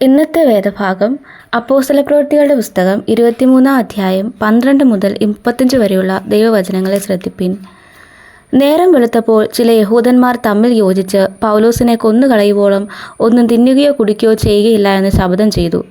ഇന്നത്തെ വേദഭാഗം അപ്പോസ്തല പ്രവൃത്തികളുടെ പുസ്തകം ഇരുപത്തിമൂന്നാം അധ്യായം പന്ത്രണ്ട് മുതൽ മുപ്പത്തഞ്ച് വരെയുള്ള ദൈവവചനങ്ങളെ ശ്രദ്ധിപ്പിൻ. നേരം വെളുത്തപ്പോൾ ചില യഹൂദന്മാർ തമ്മിൽ യോജിച്ച് പൗലോസിനെ കൊന്നുകളയുവോളം ഒന്നും തിന്നുകയോ കുടിക്കുകയോ ചെയ്യുകയില്ല എന്ന് ശബ്ദം ചെയ്തു.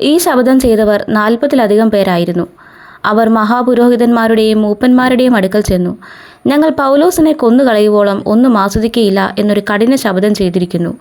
ഈ ശബ്ദം ചെയ്തവർ നാൽപ്പതിലധികം പേരായിരുന്നു. അവർ മഹാപുരോഹിതന്മാരുടെയും മൂപ്പന്മാരുടെയും അടുക്കൽ ചെന്നു. ഞങ്ങൾ പൗലോസിനെ കൊന്നുകളയുവോളം ഒന്നും ആസ്വദിക്കുകയില്ല എന്നൊരു കഠിന ശബ്ദം ചെയ്തിരിക്കുന്നു.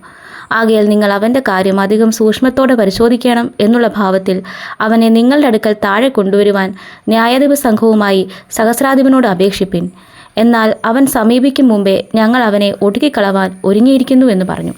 ആകയാൽ നിങ്ങൾ അവന്റെ കാര്യം അധികം സൂക്ഷ്മത്തോടെ പരിശോധിക്കണം എന്നുള്ള ഭാവത്തിൽ അവനെ നിങ്ങളുടെ അടുക്കൽ താഴെ കൊണ്ടുവരുവാൻ ന്യായാധിപ സംഘവുമായി സഹസ്രാധിപനോട് അപേക്ഷിപ്പിൻ. എന്നാൽ അവൻ സമീപിക്കും മുമ്പേ ഞങ്ങൾ അവനെ ഒടുക്കിക്കളവാൻ ഒരുങ്ങിയിരിക്കുന്നു എന്ന് പറഞ്ഞു.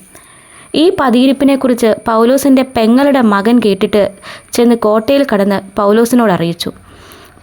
ഈ പതിയിരിപ്പിനെക്കുറിച്ച് പൗലോസിന്റെ പെങ്ങളുടെ മകൻ കേട്ടിട്ട് ചെന്ന് കോട്ടയിൽ കടന്ന് പൗലോസിനോട് അറിയിച്ചു.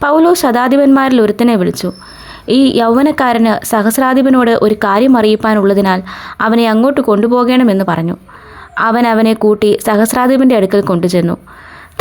പൗലോസ് ശതാധിപന്മാരിൽ ഒരുത്തനെ വിളിച്ചു. ഈ യൗവനക്കാരന് സഹസ്രാധിപനോട് ഒരു കാര്യം അറിയിപ്പാനുള്ളതിനാൽ അവനെ അങ്ങോട്ട് കൊണ്ടുപോകണമെന്ന് പറഞ്ഞു. അവൻ അവനെ കൂട്ടി സഹസ്രാധിപന്റെ അടുക്കൽ കൊണ്ടുചെന്നു.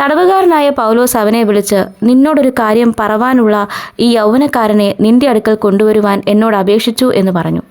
തടവുകാരനായ പൗലോസ് അവനെ വിളിച്ച് നിന്നോടൊരു കാര്യം പറവാനുള്ള ഈ യൗവനക്കാരനെ നിന്റെ അടുക്കൽ കൊണ്ടുവരുവാൻ എന്നോട് അപേക്ഷിച്ചു എന്ന് പറഞ്ഞു.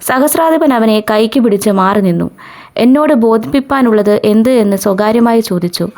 സഹസ്രാധിപൻ അവനെ കൈക്ക് പിടിച്ച് മാറി നിന്നു. എന്നോട് ബോധിപ്പിക്കാനുള്ളത് എന്ത്? എന്ന് സ്വകാര്യമായി ചോദിച്ചു.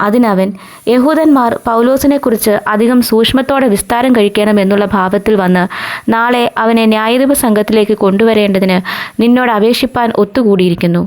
അതിനവൻ യഹൂദന്മാർ പൗലോസിനെക്കുറിച്ച് അധികം സൂക്ഷ്മത്തോടെ വിസ്താരം കഴിക്കണം എന്നുള്ള ഭാവത്തിൽ വന്ന് നാളെ അവനെ ന്യായാധിപ സംഘത്തിലേക്ക് കൊണ്ടുവരേണ്ടതിന് നിന്നോട് അപേക്ഷിപ്പാൻ ഒത്തുകൂടിയിരിക്കുന്നു.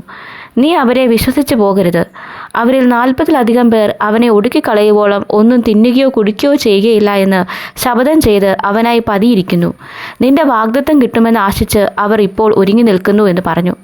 നീ അവരെ വിശ്വസിച്ചു പോകരുത്. അവരിൽ നാൽപ്പതിലധികം പേർ അവനെ ഒടുക്കിക്കളയുവോളം ഒന്നും തിന്നുകയോ കുടിക്കുകയോ ചെയ്യുകയില്ല എന്ന് ശപഥം ചെയ്ത് അവനായി പതിയിരിക്കുന്നു. നിന്റെ വാഗ്ദത്തം കിട്ടുമെന്ന് ആശിച്ച് അവർ ഇപ്പോൾ ഒരുങ്ങി നിൽക്കുന്നു എന്ന് പറഞ്ഞു.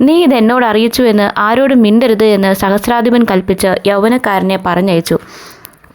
നീ ഇത് എന്നോട് അറിയിച്ചു എന്ന് ആരോടും മിണ്ടരുത് എന്ന് സഹസ്രാധിപൻ കൽപ്പിച്ച് യൗവനക്കാരനെ പറഞ്ഞയച്ചു.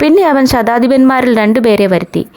പിന്നെ അവൻ ശതാധിപന്മാരിൽ രണ്ടുപേരെ വരുത്തി.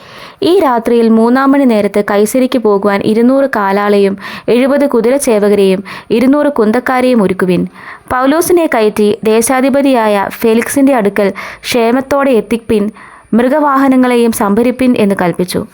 ഈ രാത്രിയിൽ മൂന്നാം മണി നേരത്ത് കൈസരിക്ക് പോകുവാൻ ഇരുന്നൂറ് കാലാളെയും എഴുപത് കുതിരച്ചേവകരെയും ഇരുന്നൂറ് കുന്തക്കാരെയും ഒരുക്കുവിൻ. പൗലോസിനെ കയറ്റി ദേശാധിപതിയായ ഫെലിക്സിന്റെ അടുക്കൽ ക്ഷേമത്തോടെ എത്തിപ്പിൻ മൃഗവാഹനങ്ങളെയും സംഭരിപ്പിൻ എന്ന് കൽപ്പിച്ചു.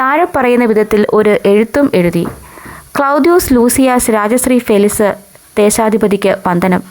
താഴെ പറയുന്ന വിധത്തിൽ ഒരു എഴുത്തും എഴുതി. ക്ലൗദ്യോസ് ലൂസിയാസ് രാജശ്രീ ഫെലിസ് ദേശാധിപതിക്ക് വന്ദനം.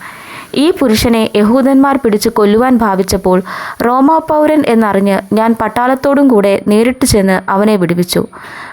ഈ പുരുഷനെ യഹൂദന്മാർ പിടിച്ചു കൊല്ലുവാൻ ഭാവിച്ചപ്പോൾ റോമാ പൗരൻ എന്നറിഞ്ഞ് ഞാൻ പട്ടാളത്തോടും കൂടെ നേരിട്ട് ചെന്ന് അവനെ വിടുവിച്ചു.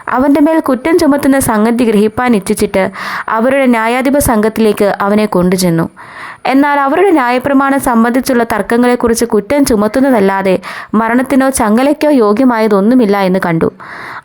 അവന്റെ മേൽ കുറ്റം ചുമത്തുന്ന സംഗതി ഗ്രഹിപ്പാൻ ഇച്ഛിച്ചിട്ട് അവരുടെ ന്യായാധിപ സംഘത്തിലേക്ക് അവനെ കൊണ്ടുചെന്നു. എന്നാൽ അവരുടെ ന്യായപ്രമാണം സംബന്ധിച്ചുള്ള തർക്കങ്ങളെക്കുറിച്ച് കുറ്റം ചുമത്തുന്നതല്ലാതെ മരണത്തിനോ ചങ്ങലയ്ക്കോ യോഗ്യമായതൊന്നുമില്ല എന്ന് കണ്ടു.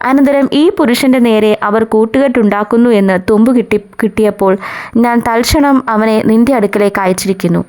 അനന്തരം ഈ പുരുഷന്റെ നേരെ അവർ കൂട്ടുകെട്ടുണ്ടാക്കുന്നു എന്ന് തുമ്പ് കിട്ടി കിട്ടിയപ്പോൾ ഞാൻ തൽക്ഷണം അവനെ നിന്റെ അടുക്കലേക്ക് അയച്ചിരിക്കുന്നു.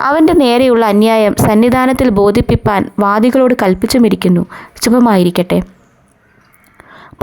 അവന്റെ നേരെയുള്ള അന്യായം സന്നിധാനത്തിൽ ബോധിപ്പിപ്പാൻ വാദികളോട് കൽപ്പിച്ചുമിരിക്കുന്നു. ശുഭമായിരിക്കട്ടെ.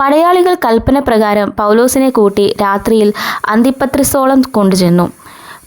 പടയാളികൾ കൽപ്പന പ്രകാരം പൗലോസിനെ കൂട്ടി രാത്രിയിൽ അന്തിപ്പത്രിസോളം കൊണ്ടുചെന്നു.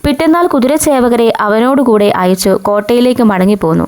പിറ്റന്നാൾ കുതിരച്ചേവകരെ അവനോടുകൂടെ അയച്ചു കോട്ടയിലേക്ക് മടങ്ങിപ്പോന്നു.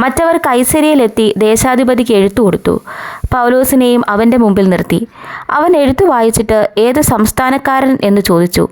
മറ്റവർ കൈസരിയിലെത്തി ദേശാധിപതിക്ക് എഴുത്തു കൊടുത്തു. പൗലോസിനെയും അവന്റെ മുമ്പിൽ നിർത്തി. അവൻ എഴുത്തു വായിച്ചിട്ട് ഏത് സംസ്ഥാനക്കാരൻ എന്ന് ചോദിച്ചു.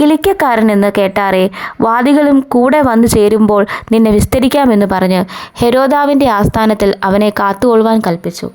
കിളിക്കക്കാരൻ എന്ന് കേട്ടാറെ വാദികളും കൂടെ വന്നു ചേരുമ്പോൾ നിന്നെ വിസ്തരിക്കാമെന്ന് പറഞ്ഞ് ഹെരോദാവിന്റെ ആസ്ഥാനത്തിൽ അവനെ കാത്തുകൊള്ളുവാൻ കൽപ്പിച്ചു.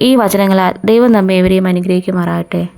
ഈ വചനങ്ങളാൽ ദൈവം നമ്മെ ഇവരെയും അനുഗ്രഹിക്കുമാറാകട്ടെ.